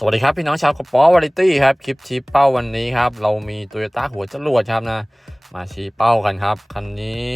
สวัสดีครับ พี่น้องชาวกระป๋อวาไรตี้ครับ คลิปชี้เป้าวันนี้ครับ เรามีโตโยต้าหัวจรวดครับนะ มาชี้เป้ากันครับ คันนี้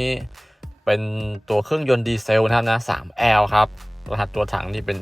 เป็นตัวเครื่องยนต์ดีเซลนะครับนะ 3L ครับ รหัสตัวถังนี่เป็น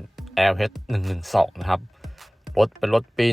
LH 112 นะครับ รถเป็นรถปี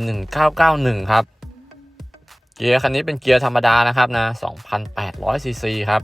1991 ครับ เกียร์คันนี้เป็นเกียร์ธรรมดานะครับนะ 2,800 ซีซีครับ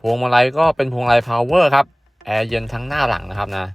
พวงมาลัยก็เป็นพวงมาลัยพาวเวอร์ครับ แอร์เย็นทั้งหน้าหลังนะครับนะ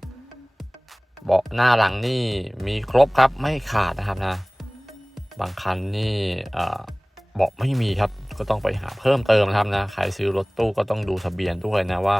เบาะหน้าหลังนี่มีครบครับไม่ขาดนะครับนะ บางคันนี่เบาะไม่มีครับก็ต้องไปหาเพิ่มเติมนะครับนะใครซื้อรถตู้ก็ต้องดูทะเบียนด้วยนะว่า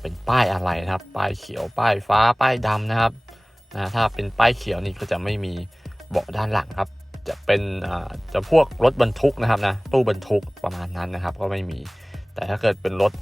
เป็นป้ายอะไรนะครับ ป้ายเขียวป้ายฟ้าป้ายดำนะครับนะถ้าเป็นป้ายเขียวนี่ก็จะไม่มีเบาะด้านหลังครับ จะเป็นจะพวกรถบรรทุกนะครับนะตู้บรรทุกประมาณนั้นนะครับ ก็ไม่มี แต่ถ้าเกิดเป็นรถ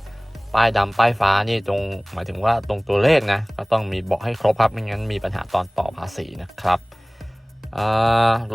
ป้ายดำป้ายฟ้านี่ตรงหมายถึงว่าตรงตัวเลขนะก็ต้องมีบอกให้ครบครับไม่งั้นมีปัญหาตอนต่อภาษีนะครับ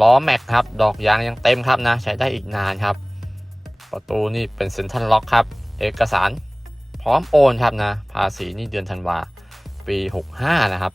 ล้อแม็กครับ ดอกยางยังเต็มครับนะ ใช้ได้อีกนานครับ ประตูนี่เป็นเซ็นทรัลล็อกครับ เอกสารพร้อมโอนครับนะ ภาษีนี่เดือนธันวาปี 65 นะครับ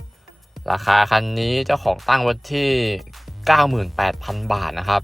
ราคาคันนี้เจ้าของตั้งไว้ที่ 98,000 บาทนะครับ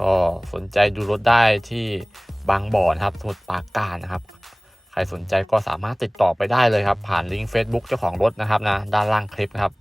ก็สนใจดูรถได้ที่บางบ่อนะครับสมุทรปราการนะครับ ใครสนใจก็สามารถติดต่อไปได้เลยครับ ผ่านลิงก์ Facebook เจ้าของรถนะครับนะด้านล่างคลิปนะครับ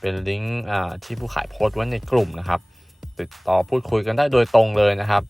เป็นลิงก์ที่ผู้ขายโพสต์ไว้ในกลุ่มนะครับ ติดต่อพูดคุยกันได้โดยตรงเลยนะครับ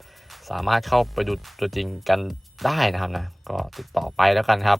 สามารถเข้าไปดูตัวจริงกันได้นะครับนะก็ติดต่อไปแล้วกันครับ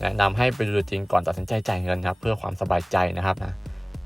แนะนำให้ไปดูตัวจริงก่อนตัดสินใจจ่ายเงินครับ เพื่อความสบายใจนะครับนะ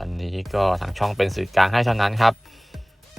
อันนี้ก็ทางช่องเป็นสื่อกลางให้เท่านั้นครับ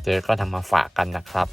เจอก็ทำมาฝากกันนะครับ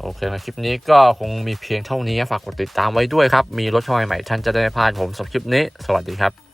โอเคนะคลิปนี้ก็คงมีเพียงเท่านี้ฝากกดติดตามไว้ด้วยครับ มีรถชอยใหม่ท่านจะได้ไม่พลาดผมสำหรับคลิปนี้ สวัสดีครับ